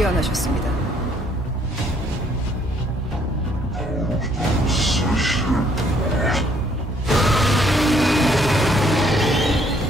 뛰어나셨습니다.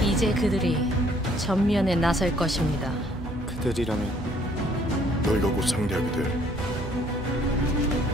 이제 그들이 전면에 나설 것입니다. 그들이라면 너희가 곧 상대하게 될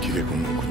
기계 공룡군단